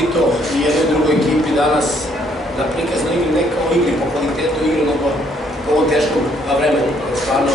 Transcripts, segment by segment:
čestito i jednoj drugoj ekipi danas na prikaznoj igri, ne kao igri po kvalitetu igre, nego po ovom teškom vremenu. Stvarno,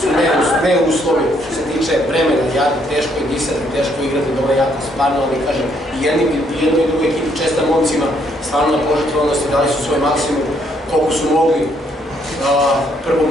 su ne, ne uslovi što se tiče vremena, jako teško je disati, teško je igrati doma jako stvarno, ali kažem, i jedni i jednoj i drugoj ekipi česta momcima, stvarno na požrtvovanosti dali su svoj maksimum koliko su mogli uh,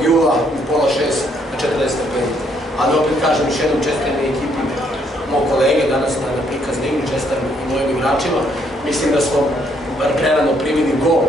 1. jula u pola šest na 40 stepeni. Ali opet kažem još jednom čestam ekipi mog kolege danas na, na prikaz igri, čestam igračima. Mislim da smo bar prerano primili gol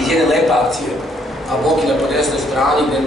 iz jedne lepe akcije, a Boki na podesnoj strani, gde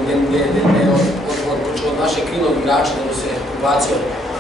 od, od, naše krinog igrača da se ubacio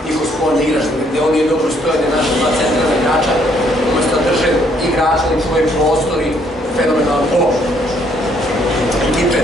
njihov sporni igrač, gde on nije dobro stoje, gde naša dva centralna igrača umesto da drže igrača na svoj prostor i fenomenalan položaj ekipe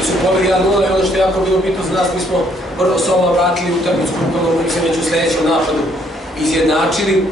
i su pobjeli 1-0 i ono što je jako bilo bitno za nas, mi smo prvo Sola vratili utakmicu mi se već u sledećem napadu izjednačili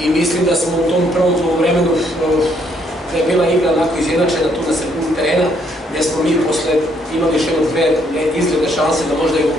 i mislim da smo u tom prvom vremenu da je bila igra onako izjednačena tu na sredinu terena, gde smo mi posle imali još jedno dve izglede šanse da možda i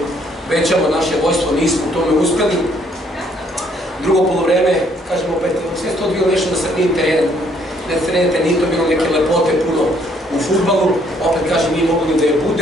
većamo naše vojstvo, nismo u tome uspeli. Drugo polovreme, kažemo opet, sve to bilo nešto na sredini terena, ne sredite, nije to bilo neke lepote puno u futbalu, opet kažem, nije mogli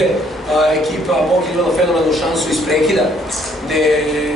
je. A, ekipa Bok je imala fenomenalnu šansu iz prekida, gde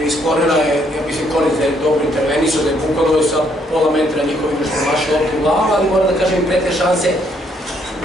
iz kornera je, ja mislim, Koric da je dobro intervenisao, da je bukvalno sa pola metra njihovi još promašao loptu u glavu, ali moram da kažem, pre te šanse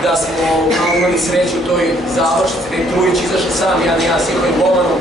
da smo malo imali sreću u toj završnici, da je Trujić izašao sam, ja ja s njihovim golmanom,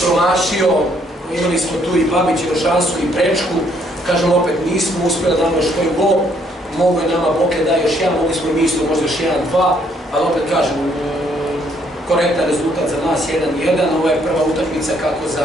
promašio, imali smo tu i Babićevu šansu i prečku, kažem opet, nismo uspeli da damo još koji gol, mogu je nama Boke da još jedan, mogli smo mi isto možda još jedan, dva, ali opet kažem, korektan rezultat za nas 1-1, ovo je prva utakmica kako za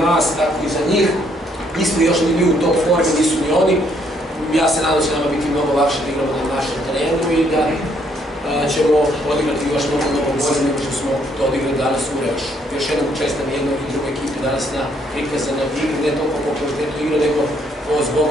nas, tako i za njih. Nismo još ni u top formi, nisu ni oni. Ja se nadam da će nama biti mnogo lakše da igramo na našem terenu i da ćemo odigrati još mnogo, mnogo bolje nego što smo to odigrali danas u Reoš. Još jednom čestam jednoj i drugoj ekipi danas na prikazanoj igri, ne toliko po kvalitetu igre, nego zbog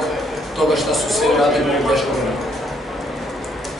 toga šta su sve radili u teškom vremenu.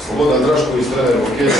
Slobodan trener Vokjera.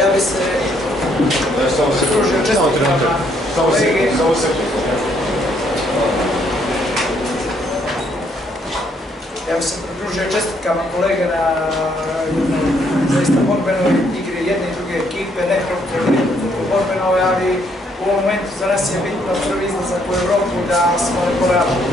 Ja bi se Ne, samo se pružio Samo trenutak. Samo se, samo se. Ja bi se pridružio čestitkama kolega na zaista borbenoj igri jedne i druge ekipe, ne protiv borbenoj, ali u ovom momentu za nas je bitno prvi izlazak u Evropu da smo ne poravili.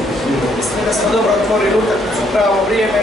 Mislim da smo dobro otvorili utakmicu u pravo vrijeme,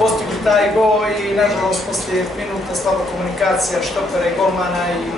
postigli taj gol i nažalost poslije minuta slaba komunikacija štopera i golmana i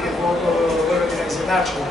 Vojvodina izjednačila.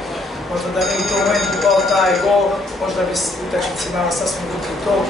Možda da nije u tom momentu dao taj gol, možda bi utakmica imala sasvim drugi tok.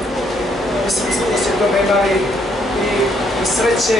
Mislim da poslije toga imali i, i sreće,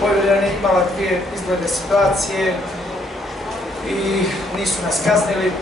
Vojvodina je imala dvije izgledne situacije, i nisu nas kaznili.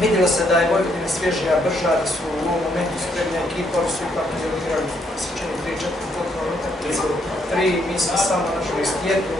Vidjelo se da je Vojvodina svježija, brža, da su u ovom momentu spremna ekipa, ali su ipak odigrali se čini 3-4 potpuno utakmice, tri, mi smo samo nažalost jednu,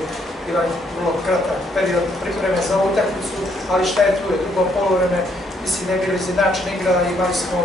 bila je vrlo kratak period pripreme za utakmicu, ali šta je tu je, drugo polovreme, mislim je bilo izjednačena igra, imali smo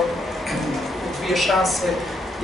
dvije šanse,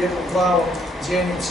jednu glavom Đenić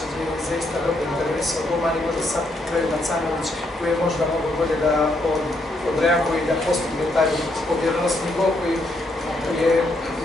zaista dobro intervenisao golman i možda sad kraju Macanović koji je možda mogo bolje da od, odreaguje i da postigne taj pobjednostni gol koji je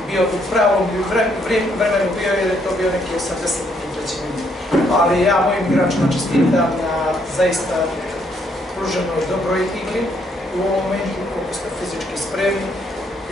bio u pravom vre, vremenu bio jer je to bio neki 80 treći minut. Ali ja mojim igračima čestitam na zaista pruženoj dobroj igri u ovom momentu koliko ste fizički spremni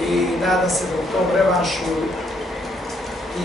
i nadam se da u tom revanšu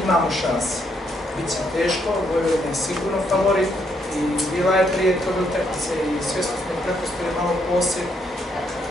imamo šanse. Biće teško, Vojvodina je sigurno favorit i bila je prije toga utakmice i svjesno smo prepustili malo posjed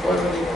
Vojvodinu,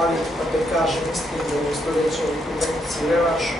ali opet kažem, mislim da u sljedećoj utakmici revanšu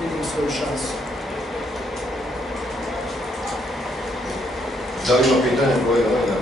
vidim svoju šansu. Da li ima pitanje koje da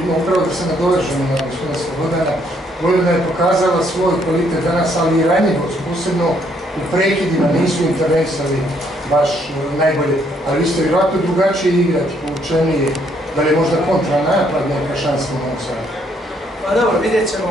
Ima upravo da se nadovežemo na gospodina Slobodana. Vojvodina je pokazala svoj kvalitet danas, ali i ranjivost, posebno u prekidima nisu intervenisali baš najbolje, ali vi ste vjerojatno drugačije igrati, poučenije, da li je možda kontra napad neka šansa u ovom? Pa dobro, vidjet ćemo,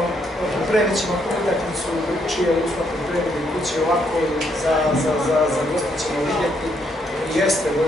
pripremit ćemo tu utakmicu, čije usma pripremili kuće ovako za, za, za, za ćemo vidjeti. Jeste je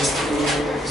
iz,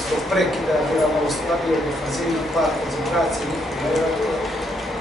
tog prekida bila malo slabije u defanzivi, par koncentracije, nikog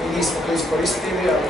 i nismo to iskoristili, ali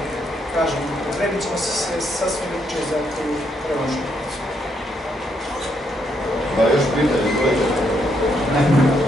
kažem, potrebit ćemo se sasvim drugčije za koju prevažnu. Da, još pitanje, koje je to?